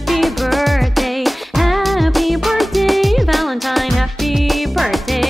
happy birthday, happy birthday, Valentine, happy birthday.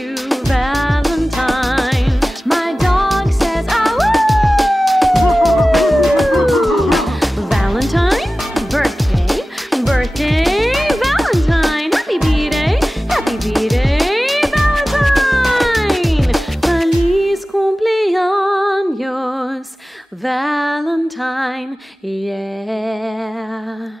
Valentine, yeah.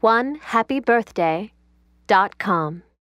One happy birthday dot com.